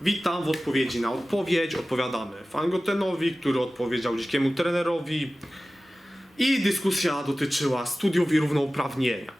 Witam w odpowiedzi na odpowiedź. Odpowiadamy Fangotenowi, który odpowiedział dzikiemu trenerowi. I dyskusja dotyczyła studiów i równouprawnienia.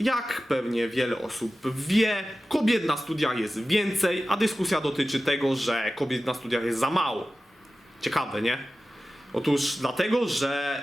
Jak pewnie wiele osób wie, kobiet na studiach jest więcej, a dyskusja dotyczy tego, że kobiet na studiach jest za mało. Ciekawe, nie? Otóż dlatego, że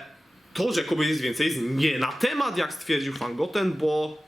to, że kobiet jest więcej, jest nie na temat, jak stwierdził Fangoten, bo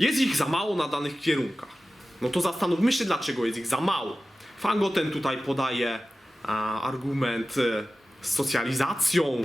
jest ich za mało na danych kierunkach. No to zastanówmy się, dlaczego jest ich za mało. Fangoten tutaj podaje a, argument e, z socjalizacją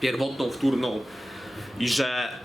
pierwotną, wtórną i że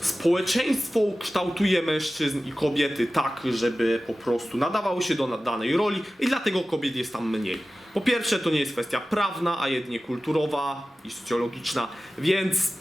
społeczeństwo kształtuje mężczyzn i kobiety tak, żeby po prostu nadawały się do danej roli i dlatego kobiet jest tam mniej. Po pierwsze, to nie jest kwestia prawna, a jedynie kulturowa i socjologiczna, więc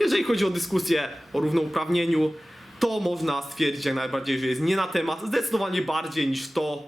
jeżeli chodzi o dyskusję o równouprawnieniu, to można stwierdzić jak najbardziej, że jest nie na temat, zdecydowanie bardziej niż to,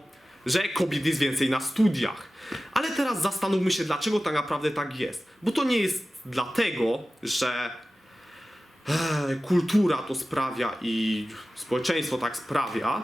że kobiet jest więcej na studiach. Ale teraz zastanówmy się, dlaczego tak naprawdę tak jest. Bo to nie jest dlatego, że e, kultura to sprawia i społeczeństwo tak sprawia,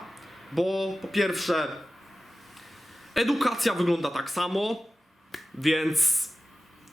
bo po pierwsze, edukacja wygląda tak samo, więc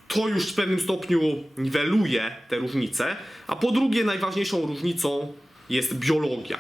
to już w pewnym stopniu niweluje te różnice, a po drugie najważniejszą różnicą jest biologia.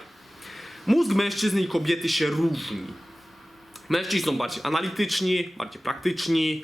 Mózg mężczyzny i kobiety się różni. Mężczyźni są bardziej analityczni, bardziej praktyczni,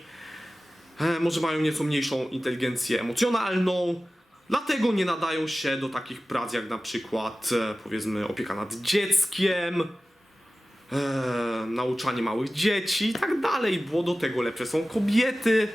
e, może mają nieco mniejszą inteligencję emocjonalną, dlatego nie nadają się do takich prac jak na przykład e, powiedzmy opieka nad dzieckiem, e, nauczanie małych dzieci i tak dalej, bo do tego lepsze są kobiety.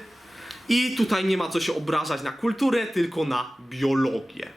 I tutaj nie ma co się obrażać na kulturę, tylko na biologię.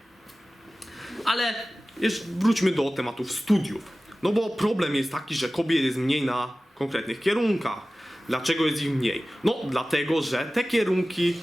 Ale jeszcze wróćmy do tematów studiów. No bo problem jest taki, że kobiet jest mniej na konkretnych kierunkach. Dlaczego jest ich mniej? No dlatego, że te kierunki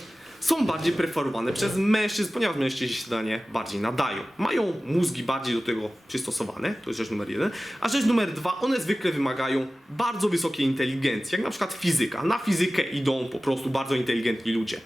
są bardziej preferowane przez mężczyzn, ponieważ mężczyźni się na nie bardziej nadają. Mają mózgi bardziej do tego przystosowane, to jest rzecz numer jeden. A rzecz numer dwa, one zwykle wymagają bardzo wysokiej inteligencji, jak na przykład fizyka. Na fizykę idą po prostu bardzo inteligentni ludzie.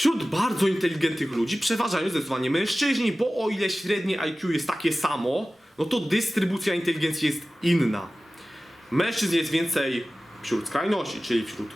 Wśród bardzo inteligentnych ludzi przeważają zdecydowanie mężczyźni, bo o ile średnie IQ jest takie samo, no to dystrybucja inteligencji jest inna. Mężczyzn jest więcej wśród skrajności, czyli wśród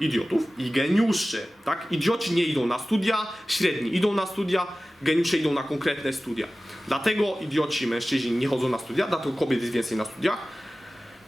idiotów i geniuszy. Tak? Idioci nie idą na studia, średni idą na studia, geniusze idą na konkretne studia. Dlatego idioci, mężczyźni nie chodzą na studia, dlatego kobiet jest więcej na studiach.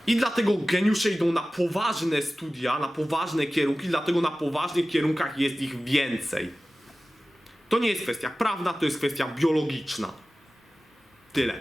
I dlatego geniusze idą na poważne studia, na poważne kierunki, dlatego na poważnych kierunkach jest ich więcej. To nie jest kwestia prawna, to jest kwestia biologiczna. Tyle.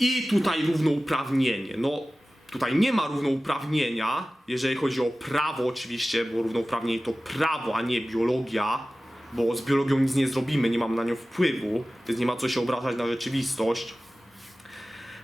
I tutaj równouprawnienie. No, tutaj nie ma równouprawnienia, jeżeli chodzi o prawo oczywiście, bo równouprawnienie to prawo, a nie biologia, bo z biologią nic nie zrobimy, nie mamy na nią wpływu, więc nie ma co się obrażać na rzeczywistość.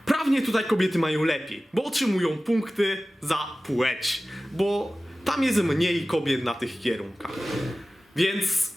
Prawnie tutaj kobiety mają lepiej, bo otrzymują punkty za płeć, bo tam jest mniej kobiet na tych kierunkach. Więc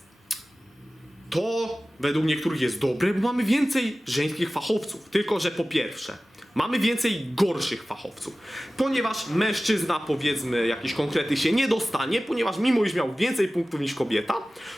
to według niektórych jest dobre, bo mamy więcej żeńskich fachowców. Tylko, że po pierwsze, mamy więcej gorszych fachowców. Ponieważ mężczyzna, powiedzmy, jakiś konkrety się nie dostanie, ponieważ mimo iż miał więcej punktów niż kobieta,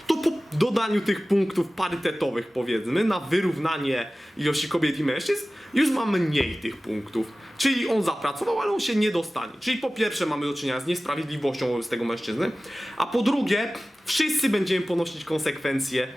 to po dodaniu tych punktów parytetowych, powiedzmy, na wyrównanie ilości kobiet i mężczyzn, już mamy mniej tych punktów. Czyli on zapracował, ale on się nie dostanie. Czyli po pierwsze mamy do czynienia z niesprawiedliwością wobec tego mężczyzny, a po drugie, wszyscy będziemy ponosić konsekwencje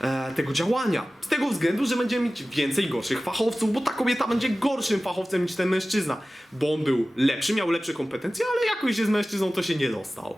e, tego działania. Z tego względu, że będziemy mieć więcej gorszych fachowców, bo ta kobieta będzie gorszym fachowcem niż ten mężczyzna, bo on był lepszy, miał lepsze kompetencje, ale jakoś z mężczyzną to się nie dostał.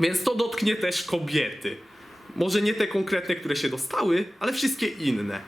Więc to dotknie też kobiety. Może nie te konkretne, które się dostały, ale wszystkie inne.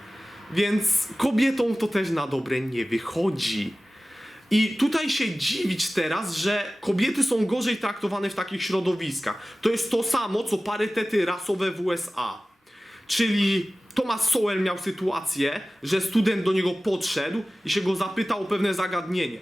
Więc kobietom to też na dobre nie wychodzi. I tutaj się dziwić teraz, że kobiety są gorzej traktowane w takich środowiskach. To jest to samo, co parytety rasowe w USA. Czyli Thomas Sowell miał sytuację, że student do niego podszedł i się go zapytał o pewne zagadnienie.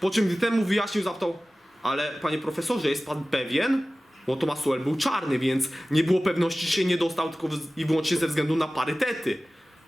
Po czym gdy temu wyjaśnił, zapytał, ale panie profesorze, jest pan pewien? Bo Thomas Sowell był czarny, więc nie było pewności, czy się nie dostał tylko i wyłącznie ze względu na parytety.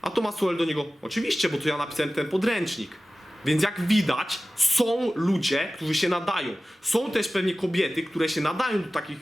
A Thomas Sowell do niego, oczywiście, bo to ja napisałem ten podręcznik. Więc jak widać, są ludzie, którzy się nadają. Są też pewnie kobiety, które się nadają do takich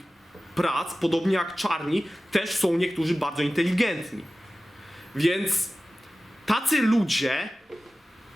prac, podobnie jak czarni, też są niektórzy bardzo inteligentni. Więc tacy ludzie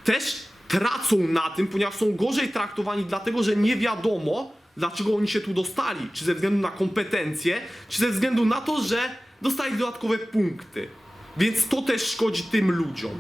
też tracą na tym, ponieważ są gorzej traktowani, dlatego że nie wiadomo, dlaczego oni się tu dostali. Czy ze względu na kompetencje, czy ze względu na to, że dostali dodatkowe punkty. Więc to też szkodzi tym ludziom,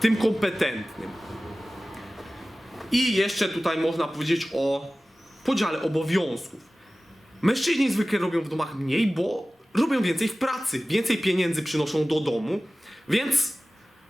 tym kompetentnym. I jeszcze tutaj można powiedzieć o podziale obowiązków. Mężczyźni zwykle robią w domach mniej, bo robią więcej w pracy, więcej pieniędzy przynoszą do domu, więc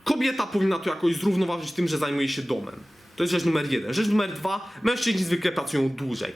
kobieta powinna to jakoś zrównoważyć tym, że zajmuje się domem. To jest rzecz numer jeden. Rzecz numer dwa, mężczyźni zwykle pracują dłużej.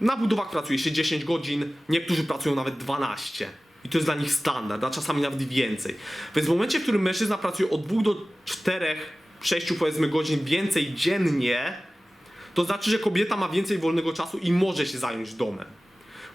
Na budowach pracuje się 10 godzin, niektórzy pracują nawet 12. I to jest dla nich standard, a czasami nawet więcej. Więc w momencie, w którym mężczyzna pracuje od 2 do 4, 6 powiedzmy godzin więcej dziennie, to znaczy, że kobieta ma więcej wolnego czasu i może się zająć domem.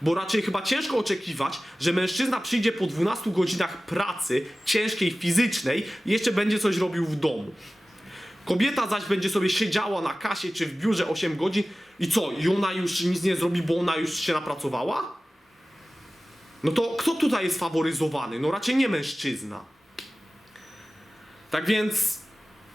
Bo raczej chyba ciężko oczekiwać, że mężczyzna przyjdzie po 12 godzinach pracy, ciężkiej, fizycznej, i jeszcze będzie coś robił w domu. Kobieta zaś będzie sobie siedziała na kasie czy w biurze 8 godzin i co? I ona już nic nie zrobi, bo ona już się napracowała? No to kto tutaj jest faworyzowany? No raczej nie mężczyzna. Tak więc,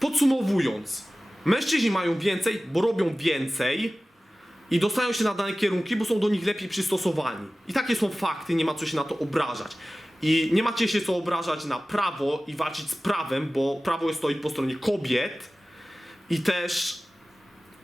podsumowując, mężczyźni mają więcej, bo robią więcej i dostają się na dane kierunki, bo są do nich lepiej przystosowani. I takie są fakty, nie ma co się na to obrażać. I nie macie się co obrażać na prawo i walczyć z prawem, bo prawo stoi po stronie kobiet i też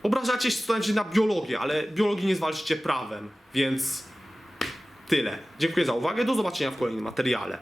obrażacie stoi na biologię, ale biologii nie zwalczycie prawem, więc tyle. Dziękuję za uwagę, do zobaczenia w kolejnym materiale.